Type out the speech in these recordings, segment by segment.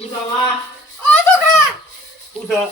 શું થવા ઓ તો કે શું થા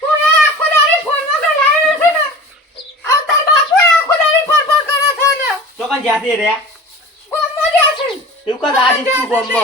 તું આ ખુદાની ફોનમાં કરાયો છે ને આ તાર બાપુ આ ખુદાની ફોન પર કરે છે ને તો કણ જાતી રે બોમ્બો જાતી એવું કદાચ તું બોમ્બો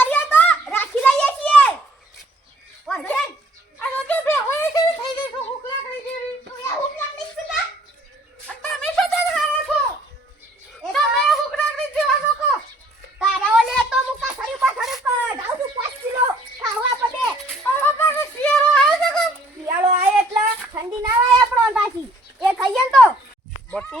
બટુ?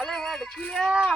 અલે હેડ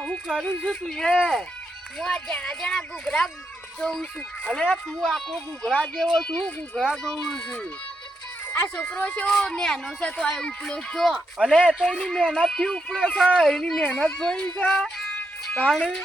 હું કરું છું તું એ. હું આ જણા જણા જોઉં છું. અલે તું આખો ગુગરા જેવો છું ગુગરા જોઉં છું. આ છોકરો છે ઓ નેનો છે તો આ ઉપડ્યો જો. અલે તો એની મહેનતથી ઉપડે છે એની મહેનત જોઈ છે. કારણ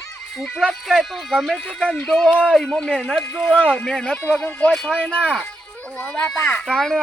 ઉપલત કહે તો ગમે તે ધંધો હોય એમાં મહેનત જોવે મહેનત વગર કોઈ થાય ના. ઓ બાપા.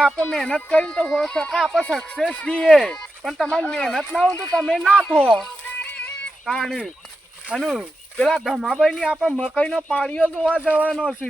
આપણે મહેનત કરીને તો હો શકે આપણે સક્સેસ છીએ પણ તમારી મહેનત ના હોય તો તમે ના થો. કારણ અને પેલા ધમાભાઈ ની આપણે મકાઈનો પાળીઓ જોવા જવાનો છે.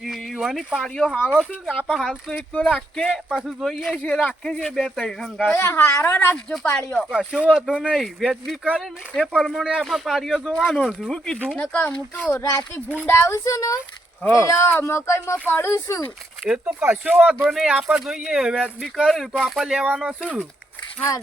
યુવાની પાળીઓ હારો છે આપણે હાલ તો એક તો રાખીએ પછી જોઈએ છે રાખીએ છે બે ત્રણ ઓલા હારો રાખજો પાળીઓ. કશો વાંધો નહીં વેચબી કરે ને એ પ્રમાણે આપણે પાળીઓ જોવાનો છે શું કીધું. નકર હું તો રાતે ભૂંડ આવું છું ને હા. મકઈમાં પડું છું. એ તો કશો વાંધો નહીં આપણે જોઈએ વેચબી કરે તો આપણે લેવાનો શું હાલ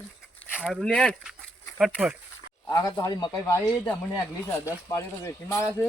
સારું લેટ ફટફટ. આખા તો હાલી મકાઈ વાવી છે મને આગલી છે દસ પાડી તો વેચી મારે છે.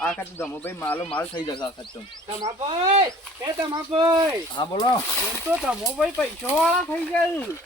આખા તો ધમુભાઈ માલો માલ થઈ જશે આખા તો. તમાભાઈ એ તમાભાઈ હા બોલો. એમ તો ધમોભાઈ પૈસા વાળા થઈ ગયું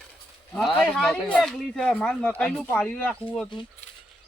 મકાઈ હારી મકાઈ છે. માલ મકાઈ નું પાડી રાખવું હતું.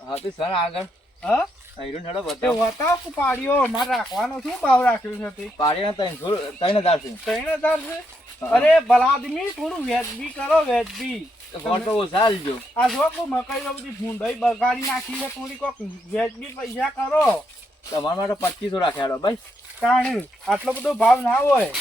હા તો સર આગળ. હા? તૈરું હેડો બતાવો. બતાવ કે પાડ્યો મારે રાખવાનો શું ભાવ રાખ્યો છે તે? પાડી ત્રણસો ત્રણ હજાર છે. ત્રણ હજાર છે? અરે ભલા આદમી થોડું વેજબી કરો વેજબી ફોન તો ઓછા આલજો આ જો કોઈ મકાઈ તો બધી ભૂંડાઈ બગાડી નાખી છે થોડી કોક વેજબી પૈસા કરો. તમારા માટે પચીસો રાખ્યા ભાઈ. કારણ આટલો બધો ભાવ ના હોય.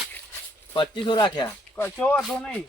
પચીસો રાખ્યા. કશો વાંધો નહીં.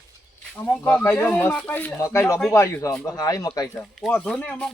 મકાઈ જો મકાઈ લોબુ પાડ્યું છે આમ તો સારી મકાઈ છે.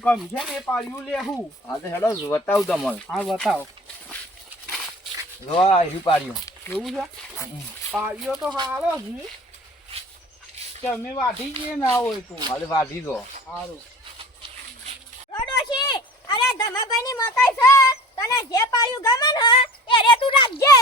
ગમશે ને એ પાડ્યું લેવું હા. તો હેડો બતાવું તમને. હા બતાવો. જો આ રહ્યું પાડ્યું. એવું છે? પાડ્યો તો હારો છે તમે વાઢી જઈએ ના હોય તો. હાલે વાઢી દો. સારું અરે ધમાભાઈ ની મકાઈ છે તને જે પાડ્યું ગમે ને એ રે તું રાખજે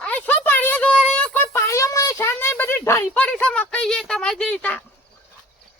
આ શું પાડીઓ જોવા રહ્યો? કોઈ પાડીઓમાં છે ઢળી પડી સમા કહીએ તમારી જેવી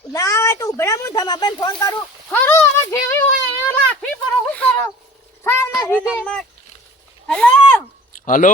ના હોય તો ઉભરે હું બેન ફોન કરું. ખરું, હવે જેવી હોય એ રાખી પર હું કરો? સાવ ના જીતે હેલો? હલો?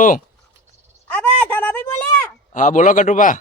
આબા ધમાભાઈ બોલ્યા? હા બોલો કટુપા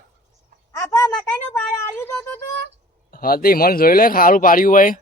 આપા મકાઈનું પાડ આવ્યું તો તું તું? હા તે મન જોઈ લે સારું પાડ્યું હોય.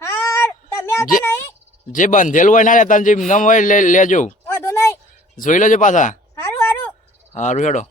હા તમે આવતા જે- નહીં? જે બંધેલું હોય ના લેતા જે ન હોય લે લેજો. વધુ નહીં. જોઈ લેજો પાછા. હારું હારું. સારું હેડો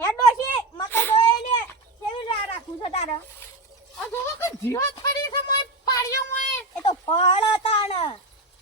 હે ડોશી મકાઈ જોઈ લે કેવી રા- રાખવું છે તારે આ જોવો કે જીવાત પડી છે મોય પાડીઓમાં. એ તો ફળ હતા ને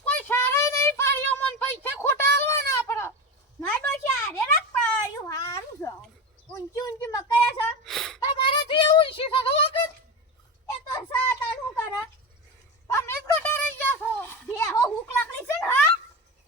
કોઈ સારાય નહીં પાડીઓમાં ને પૈસા ખોટા આલવાના આપણે. ના ડોશી આરે રાખ પાડ્યું હારું છે ઊંચી ઊંચી મકાઈ છે તમારાથી એવું ઈચ્છી શકો કે એ તો સાતાન હું કરે તમે જ ગટારી ગયા છો. બેહો હુક લાકડી છે ને હા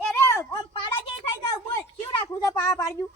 એ રે આમ પાડા જેવી થઈ જાવ બોલ કેવું રાખવું છે પા પાડ્યું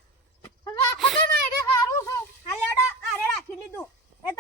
રાખો તો ને એટલે સારું છે. હા લેડો આરે રાખી લીધું એ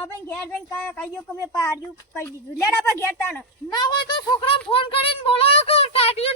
ધા ભાઈ ઘેર જઈને કયો કહ્યું કે મેં પાડ્યું કહી દીધું. લેડા પર ઘેર તાણ. ના હોય તો છોકરાને ફોન કરીને બોલાવો કે ટાટીઓ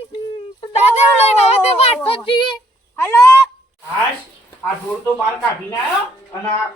દાદા લઈને આવે તે વાત જ હેલો? હલો આ ઢોર તો બહાર કાઢીને આવ્યો અને આ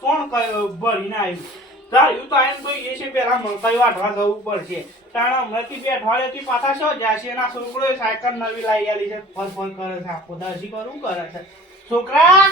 કોણ કયો ભરીને આવ્યું. ધાર્યું તો આઈને તો એ છે પેલા મકાઈ વાઢવા જવું પડશે. તાણ હમણાંથી બે અઠવાડિયાથી પાછા શું જશે એના છોકરોએ સાયકલ નવી લાવી આલી છે. ફોન ફોન કરે છે. આખો દાસી કરું કરે છે. છોકરા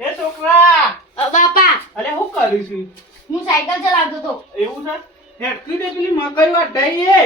એ છોકરા! બાપા! અરે હું કર્યું છું? હું સાયકલ ચલાવતો તો. એવું છે? હેડકી દે પેલી મકાઈ વાઢાઈ એ.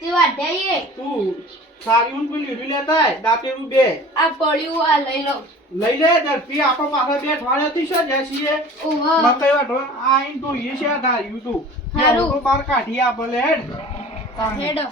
તે વાઢાઈએ તું સારી ઊંઘ પેલી લીધી લેતા દાંતે દાંતેરું બે. આ પડ્યું આ લઈ લો. લઈ લે ઝડપી આપો પાસે બે અઠવાડિયાથી છે જશીએ ઓહો. મકાઈ વાઢો આ ઇન તો ઈ છે આ ધાર્યું તું હારું. તો બાર કાઢી આપે લે હેડ. હેડો.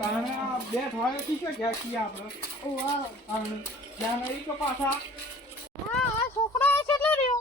તાણે બે અઠવાડિયાથી શું જશીએ આપણે? ઓહો તાણે. ત્યાં નહીં તો પાછા? હા આ છોકરો આ કેટલો રહ્યો?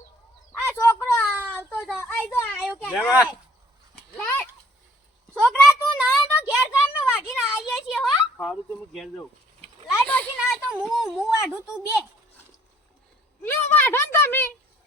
આ છોકરો આવતો જ આઈ તો આવ્યો કે છોકરા તું ના તો ઘેર કામ મે વાટીને આવીએ છીએ હો. સારું તો હું ઘેર જાઉં. લાય ડોશી ના તો હું હું વાઢું તું બે. લ્યો વાઢો ને તમે.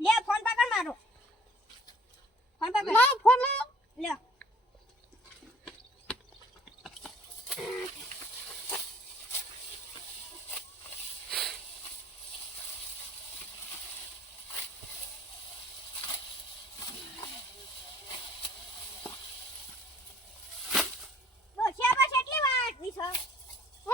લે ફોન પકડ મારો. ફોન પકડ. ફોન. લે Thank you.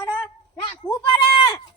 કરે રાખવું પડે.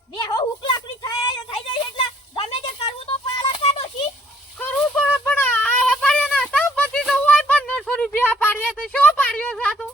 બે હો હુક લાકડી થાય થઈ જાય એટલે ગમે તે કરવું તો પહેલા કાઢો છી કરવું પડે પણ આ પાડ્યા ના તો પછી તો હોય પંદરસો રૂપિયા પાડ્યા તો શું પાડ્યો સાતો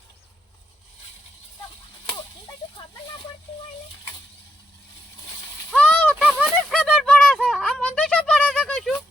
તો? ખબર ના પડતી હોય ને હા તમને જ ખબર પડે છે આ મને તો શું પડે છે કશું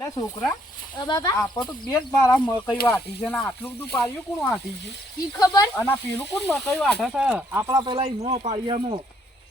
અલે છોકરા. બાબા. આપણે તો બે જ બારા મકાઈ વાટી છે ને આટલું બધું પાડ્યું કોણ વાટી છે? કી ખબર? અને પેલું કોણ મકઈ વાટે છે? આપણા પેલા ઈમો પાડિયામાં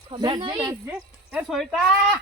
ખબર નહીં. એ સોયટા.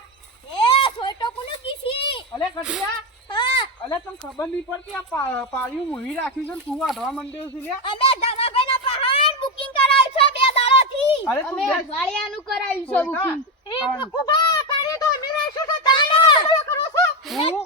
એ છોટો કોને કીસી અલે કટિયા હા. અલે તને ખબર નહીં પડતી આ પાડ્યું મૂવી રાખ્યું છે ને તું વાટવા માંડ્યો છે લ્યા? અમે ધમાભાઈ ના પહાડ બુકિંગ કરાવ્યું છે બે દાડો થી અમે અઠવાડિયાનું કરાવ્યું છે બુકિંગ એ તાણ- કુબા પાડ્યો તો અમે રહેશું તો તમે શું કરો છો તું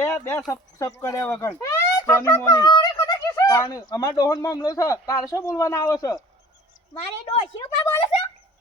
બે બે સપ સપ કર્યા વગર. સોની મોની. તાણ અમાર ડોહન મામલો છે. તાર શું બોલવાના આવે છે? મારે ડોશી ઉપર બોલે છે?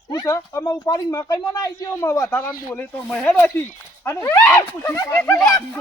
હું છે? અમે ઉપાડી મકાઈ માં આવી ગયો અમે વધારાને બોલે તો મહેર હતી અને આને પૂછી પાડી છે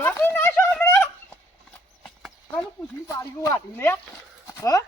આને પૂછી પાડી વાટી લે હા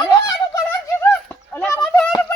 અલે અલે રવા દે કલે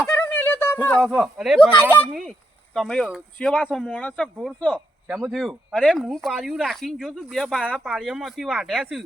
ખબર નહીં પડતી અરે ભગવાનની તમે સેવા છો મોણસ છો ઢોર છો શેમ થયું? અરે હું પાળિયું રાખીને જો છું બે બારા પાળિયામાંથી વાઢ્યા છે.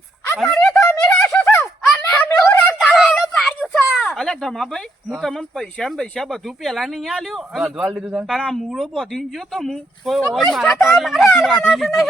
અલે ધમાભાઈ હું તમને પૈસા ને પૈસા બધું પેલા નહીં આલ્યું. અને બધવાળ લીધું તને તારા મૂળો બોધીને જો તો હું કોઈ હોય મારા પાળિયામાંથી વાઢી લીધું.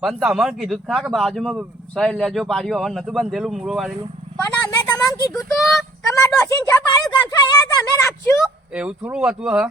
પણ તમારે કીધું જ કે બાજુમાં સાહેબ લેજો પાડ્યું હવે નતું બંધેલું મૂળો વાળેલું પણ અમે તમને કીધું તું કે મારા જે પાડ્યું ગામઠા એ જ અમે રાખશું. એવું થોડું હતું હા.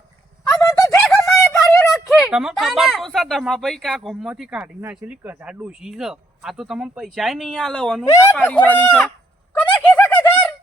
તમે ખબર તો છે તમા ભાઈ કા ગોમમાંથી કાઢી નાખેલી કઝા ડોશી છે. આ તો તમને પૈસા નહીં આલવાનું અનુ પાડી વાળી છે?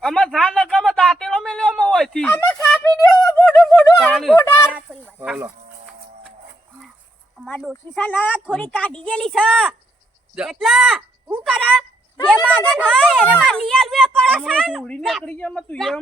અમે ધ્યાન ન કમે દાંતેલો મેલ્યો અમે હોયથી દેવો બોડો થોડી વાત. બોલો અમાર ડોશી છે ને થોડી કાઢી ગયેલી છે. એટલે હું કરે? જે માગન હોય એને માર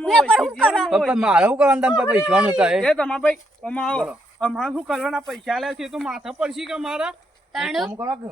મારે શું કરવાનું? તમે પૈસાનું હતા એ એ ધમાભાઈ અમાર આવો. અમારે શું કરવાના? પૈસા લે છે તો માથા પડશે કે મારા? કામ કરો કે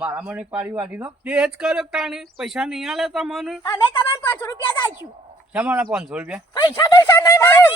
મારા મને પાડી વાટી દો. તે જ કર્યો તાણી. પૈસા નહીં આલે તમને? અમે તમને પાંચસો રૂપિયા દાઈશું પાંચસો રૂપિયા? પૈસા પૈસા નહીં મારે.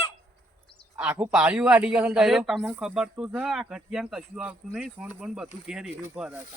આખું પાળ્યું વાટી ગયો છે તમને ખબર તો છે આ ઘટિયા કશું આવતું નહીં. સોન પણ બધું ઘેર એર્યું ભરે છે.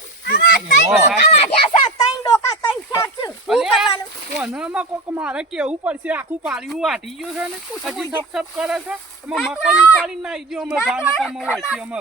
કોક મારે કેવું પડશે? આખું પાડ્યું વાટી ગયું છે ને? હજી સપ સપ કરે છે? અમે મકાન પાડી નાઈ ગયો અમે ગાના હોય છે અમે.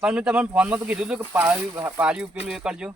પણ મેં તમને ફોનમાં તો કીધું હતું કે પાળ્યું પાળ્યું પેલું એ કરજો.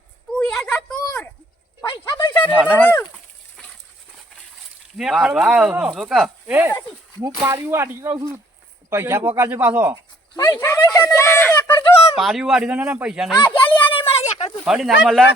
પૈસા મારા હાલ- ને વાહ ખડવા વાહ કરો. સમજો કે એ હું પાડ્યું વાટી દઉં છું. પૈસા પોકાડજો પાછો. પૈસા પાડ્યું વાળી દો ને પૈસા નહીં. હળી ના મળે.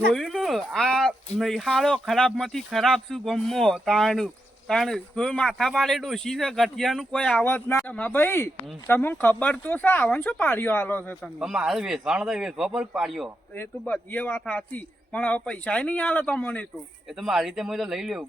જોયું ને આ નૈહાળો ખરાબમાંથી ખરાબ શું ગમો તાણું તાણું. જોયું માથા પાડે ડોસી છે ગઠિયાનું કોઈ આવત ના. તમા ભાઈ તમે તમને ખબર તો છે આવન શું પાડ્યો આલો છે તમે? મારે વેચવાનો તો વેચવો પર પાડ્યો એ તો બધી વાત સાચી. પણ હવે પૈસા નહીં આલે તમને તો. એ તો મારી રીતે હું તો લઈ લઉં.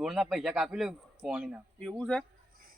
ગોળના પૈસા કાપી લઉં પોણીના. એવું છે?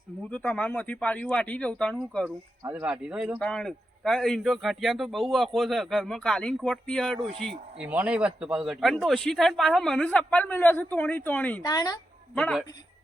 હું તો તમારામાંથી પાડી વાટી દઉં તાણ શું કરું? હા તો વાટી દો એ તો. તાણ. તાણ તો ઘટિયા તો બહુ અખો છે ઘરમાં કાલીન ખોટતી હે ડોશી. એમાં નહીં વધતું પાછું અને ઘટી ડોશી થઈને પાછા મને સપ્પાલ મળ્યો છે તોણી તોણી. તાણ? પણ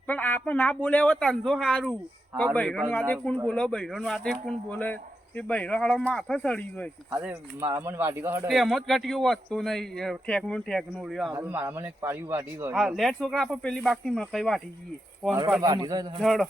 પણ આપણે ના બોલે હવે તંજો સારું તો હારું, બૈરણ વાતે કોણ. બોલે બૈરણ વાતે કોણ બોલે? એ બૈરો હાડો માથે સડી ગયો છે. અરે મારા મને ગયો હડો. તેમ જ ગટ્યો વધતું નહીં ઠેકનું ઠેકનું રહ્યું હા તો આવે. મારા મને એક પાડ્યું વાટી ગયો. હા લેટ છોકરા આપણે પેલી બાકી મકાઈ વાટી જઈએ. ફોન પર વાટી. જડો